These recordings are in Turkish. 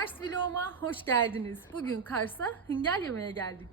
Kars vloguma hoş geldiniz. Bugün Kars'a hingel yemeye geldik.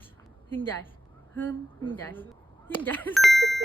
Hingel. Hın, hingel. Hingel.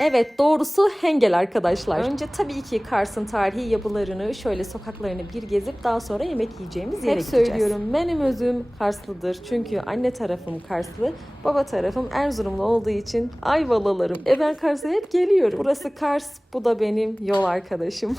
Evet doğrusu Hengel arkadaşlar. Önce tabii ki Kars'ın tarihi yapılarını şöyle sokaklarını bir gezip daha sonra yemek yiyeceğimiz yere Hep gideceğiz. söylüyorum, benim özüm Karslıdır. Çünkü anne tarafım Karslı, baba tarafım Erzurumlu olduğu için Ayvalılarım. E ben Kars'a hep geliyorum. Burası Kars, bu da benim yol arkadaşım.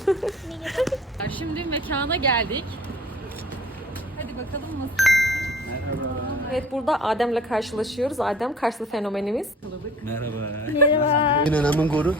Şimdi mekana geldik. Bakalım nasıl evet burada Adem'le karşılaşıyoruz. Adem Karslı fenomenimiz. Merhaba. Yine anamın koru.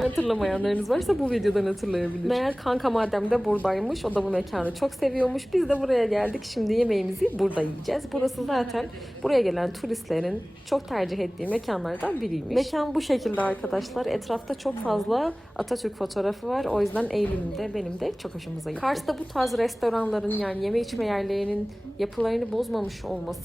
Hatırlamayanlarınız varsa bu videodan hatırlayabilir. Meğer kanka madem de buradaymış. O da bu mekanı çok seviyormuş. Biz de buraya geldik. Şimdi yemeğimizi burada yiyeceğiz. Burası zaten buraya gelen turistlerin çok tercih ettiği mekanlardan biriymiş. Mekan bu şekilde arkadaşlar. Etrafta çok fazla Atatürk fotoğrafı var. O yüzden Eylül'ün de benim de çok hoşumuza gitti. Kars'ta bu tarz restoranların yani yeme içme yerlerinin yapılarını bozmamış olması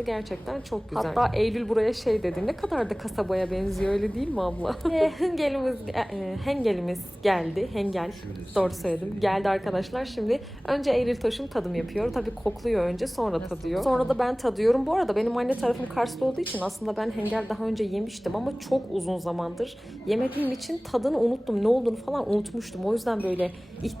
gerçekten çok güzel. Hatta Eylül buraya şey dedi. Ne kadar da kasabaya benziyor öyle değil mi abla? e, hengelimiz, e, hengelimiz geldi. Hengel. Doğru söyledim. Geldi arkadaşlar. Şimdi önce Eylül Taş'ım tadım yapıyor. Tabii kokluyor önce sonra tadıyor. Sonra da ben tadıyorum. Bu arada benim anne tarafım Kars'ta olduğu için aslında ben hengel daha önce yemiştim ama çok uzun zamandır yemediğim için tadını unuttum. Ne olduğunu falan unutmuştum. O yüzden böyle ilk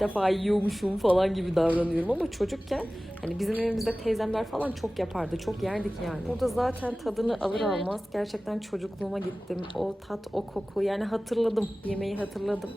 defa yiyormuşum falan gibi davranıyorum ama çocukken Hani bizim evimizde teyzemler falan çok yapardı. Çok yerdik yani. Burada zaten tadını alır almaz gerçekten çocukluğuma gittim. O tat, o koku yani hatırladım. Yemeği hatırladım.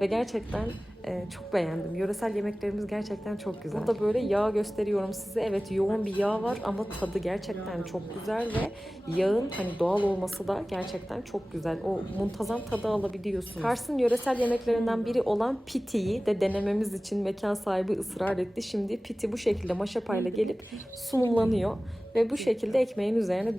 Ve gerçekten e, çok beğendim. Yöresel yemeklerimiz gerçekten çok güzel. Burada böyle yağ gösteriyorum size. Evet yoğun bir yağ var ama tadı gerçekten çok güzel ve yağın hani doğal olması da gerçekten çok güzel. O muntazam tadı alabiliyorsunuz. Kars'ın yöresel yemeklerinden biri olan pitiyi de denememiz için mekan sahibi ısrar etti. Şimdi piti bu şekilde maşapayla gelip sunumlanıyor ve bu şekilde ekmeğin üzerine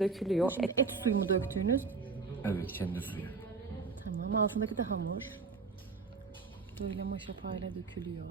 dökülüyor. Şimdi et suyu mu döktüğünüz? Evet kendi suyu. Tamam altındaki de hamur. Böyle maşapayla dökülüyor.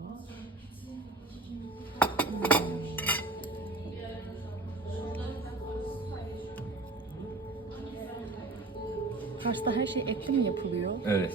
Kars'ta her şey etli mi yapılıyor? Evet.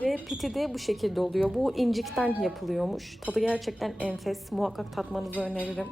Ve piti de bu şekilde oluyor. Bu incikten yapılıyormuş. Tadı gerçekten enfes. Muhakkak tatmanızı öneririm.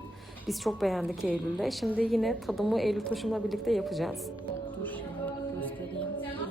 Biz çok beğendik Eylül'de. Şimdi yine tadımı Eylül Taşım'la birlikte yapacağız.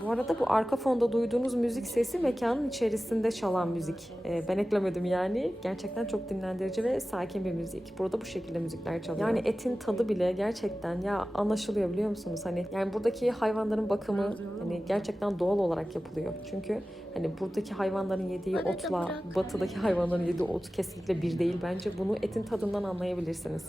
Bu arada bu arka fonda duyduğunuz müzik sesi mekanın içerisinde çalan müzik. Ee, ben eklemedim yani. Gerçekten çok dinlendirici ve sakin bir müzik. Burada bu şekilde müzikler çalıyor. Yani etin tadı bile gerçekten ya anlaşılıyor biliyor musunuz? Hani yani buradaki hayvanların bakımı hani gerçekten doğal olarak yapılıyor. Çünkü hani buradaki hayvanların yediği otla batıdaki hayvanların yediği ot kesinlikle bir değil. Bence bunu etin tadından anlayabilirsiniz.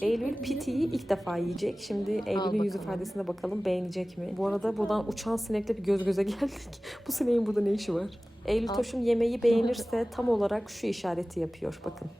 Eylül pitiyi ilk defa yiyecek. Şimdi Eylül'ün yüz ifadesine bakalım beğenecek mi? Bu arada buradan uçan sinekle bir göz göze geldik. Bu sineğin burada ne işi var? Eylül Al. Toş'un yemeği beğenirse tam olarak şu işareti yapıyor. Bakın.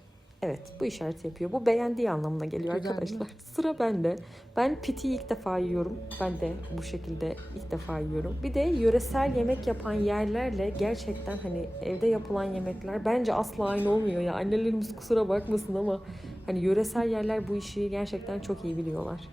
Evet bu işareti yapıyor. Bu beğendiği anlamına geliyor Güzel arkadaşlar. Sıra bende. Ben piti ilk defa yiyorum. Ben de bu şekilde ilk defa yiyorum. Bir de yöresel yemek yapan yerlerle gerçekten hani evde yapılan yemekler bence asla aynı olmuyor ya. Annelerimiz kusura bakmasın ama hani yöresel yerler bu işi gerçekten çok iyi biliyorlar.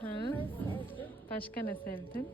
Ha? Başka ne sevdin?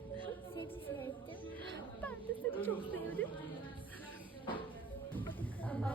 Seni sevdim.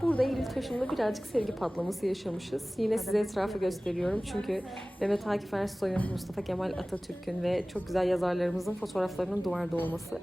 Burada Eylül Taşı'nda birazcık sevgi patlaması yaşamışız. Yine size etrafı gösteriyorum çünkü Mehmet Akif Ersoy'un, Mustafa Kemal Atatürk'ün ve çok güzel yazarlarımızın fotoğraflarının duvarda olması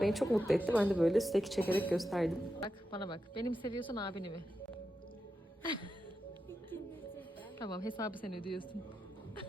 beni çok mutlu etti. Ben de böyle sürekli çekerek gösterdim. Bak bana bak. Benim seviyorsun abini mi? tamam hesabı sen ödüyorsun.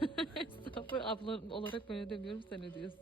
hesabı abla olarak ben ödemiyorum sen ödüyorsun.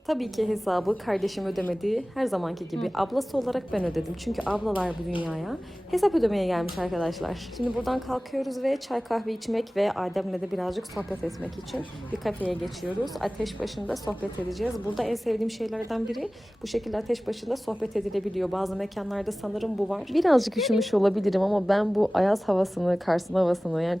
Tabii ki hesabı kardeşim ödemedi. Her zamanki gibi ablası olarak ben ödedim. Çünkü ablalar bu dünyaya hesap ödemeye gelmiş arkadaşlar. Şimdi buradan kalkıyoruz ve çay kahve içmek ve Adem'le de birazcık sohbet etmek için bir kafeye geçiyoruz. Ateş başında sohbet edeceğiz. Burada en sevdiğim şeylerden biri bu şekilde ateş başında sohbet edilebiliyor. Bazı mekanlarda sanırım bu var. Birazcık üşümüş olabilirim ama ben bu ayaz havasını, Kars'ın havasını yani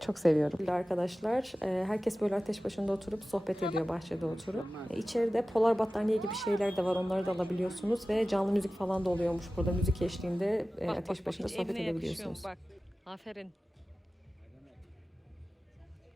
çok seviyorum. Arkadaşlar e, herkes böyle ateş başında oturup sohbet ediyor bahçede oturup. E, İçeride polar battaniye gibi şeyler de var. Onları da alabiliyorsunuz ve canlı müzik falan da oluyormuş burada. Müzik eşliğinde e, ateş başında sohbet edebiliyorsunuz. Bak. Aferin.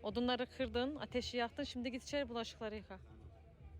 Odunları kırdın, ateşi yaktın. Şimdi git içeri bulaşıkları yıka.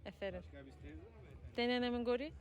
Aferin. Denenemin gori.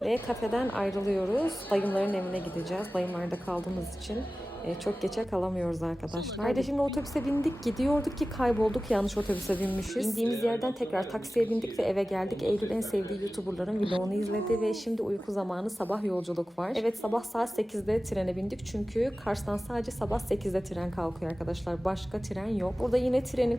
Ve kafeden ayrılıyoruz. Dayımların evine gideceğiz. Dayımlarda kaldığımız için E, çok geçe kalamıyoruz arkadaşlar. Kardeşimle otobüse bindik. Gidiyorduk ki kaybolduk. Yanlış otobüse binmişiz. İndiğimiz yerden tekrar taksiye bindik ve eve geldik. Eylül en sevdiği YouTuber'ların vlogunu izledi ve şimdi uyku zamanı sabah yolculuk var. Evet sabah saat 8'de trene bindik. Çünkü Kars'tan sadece sabah 8'de tren kalkıyor arkadaşlar. Başka tren yok. Burada yine trenin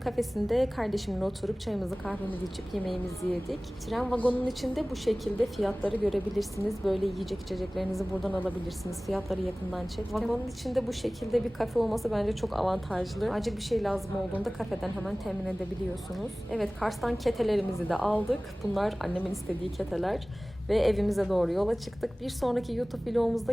kafesinde kardeşimle oturup çayımızı kahvemizi içip yemeğimizi yedik. Tren vagonunun içinde bu şekilde fiyatları görebilirsiniz. Böyle yiyecek içeceklerinizi buradan alabilirsiniz. Fiyatları yakından çek. Vagonun içinde bu şekilde bir kafe olması bence çok avantajlı. Acil bir şey lazım olduğunda kafeden hemen temin edebiliyorsunuz. Evet Kars'tan ketelerimizi de aldık. Bunlar annemin istediği keteler. Ve evimize doğru yola çıktık. Bir sonraki YouTube vlogumuzda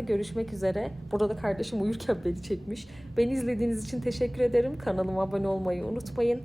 görüşmek üzere. Burada da kardeşim uyurken beni çekmiş. Beni izlediğiniz için teşekkür ederim. Kanalıma abone olmayı unutmayın.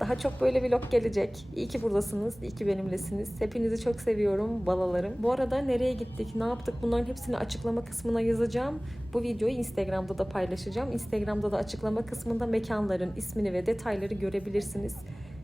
Daha çok böyle vlog gelecek. İyi ki buradasınız, iyi ki benimlesiniz. Hepinizi çok seviyorum balalarım. Bu arada nereye gittik, ne yaptık bunların hepsini açıklama kısmına yazacağım. Bu videoyu Instagram'da da paylaşacağım. Instagram'da da açıklama kısmında mekanların ismini ve detayları görebilirsiniz.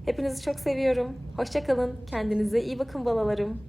Hepinizi çok seviyorum. Hoşçakalın. Kendinize iyi bakın balalarım.